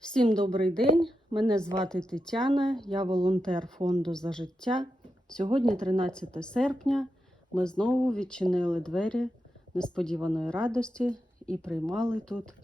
Всім добрий день! Мене звати Тетяна, я волонтер фонду за життя. Сьогодні, 13 серпня, ми знову відчинили двері несподіваної радості і приймали тут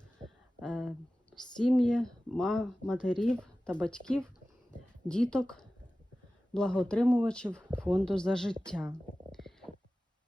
е, сім'ї, матерів та батьків, діток, благоотримувачів фонду за життя.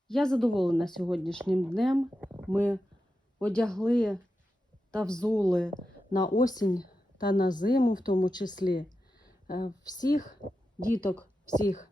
Я задоволена сьогоднішнім днем. Ми одягли та взули на осінь та на зиму, в тому числі, е, всіх діток, всіх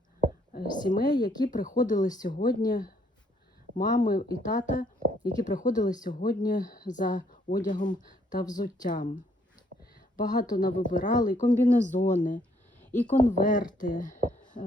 е, сімей, які приходили сьогодні, мами і тата, які приходили сьогодні за одягом та взуттям. Багато навибирали і комбінезони, і конверти, е,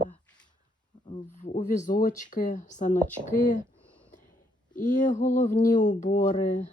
у візочки, саночки, і головні убори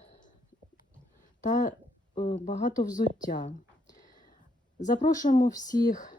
та багато взуття. Запрошуємо всіх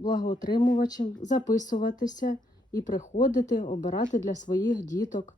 благоотримувачів записуватися і приходити обирати для своїх діток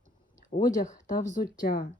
одяг та взуття.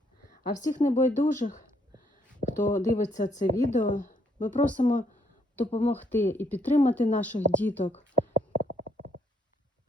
А всіх небайдужих, хто дивиться це відео, ми просимо допомогти і підтримати наших діток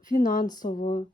фінансово,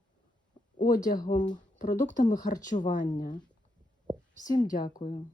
одягом, продуктами харчування. Всім дякую.